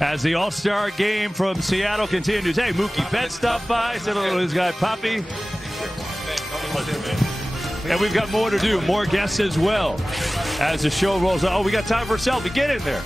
As the All Star game from Seattle continues. Hey, Mookie Betts stopped by, said hello to his guy Papi. And we've got more to do, more guests as well as the show rolls out. Oh, we got time for a selfie. Get in there.